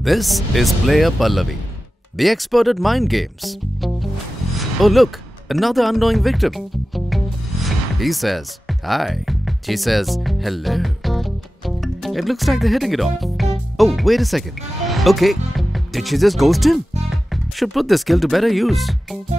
This is player Pallavi, the expert at mind games. Oh, look, another unknowing victim. He says, Hi. She says, Hello. It looks like they're hitting it off. Oh, wait a second. Okay, did she just ghost him? Should put this skill to better use.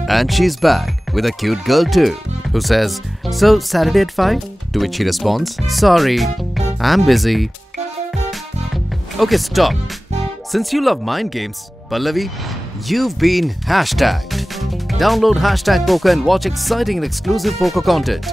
And she's back with a cute girl too, who says, So, Saturday at 5? To which he responds, Sorry, I'm busy. Okay, stop. Since you love mind games, Pallavi, you've been hashtagged. Download hashtag poker and watch exciting and exclusive poker content.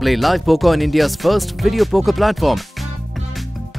Play live poker on India's first video poker platform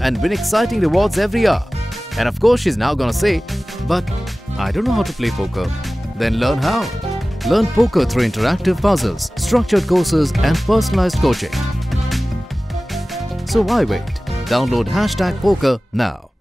and win exciting rewards every hour. And of course, she's now gonna say, But I don't know how to play poker. Then learn how. Learn poker through interactive puzzles, structured courses, and personalized coaching. So why wait? Download hashtag poker now.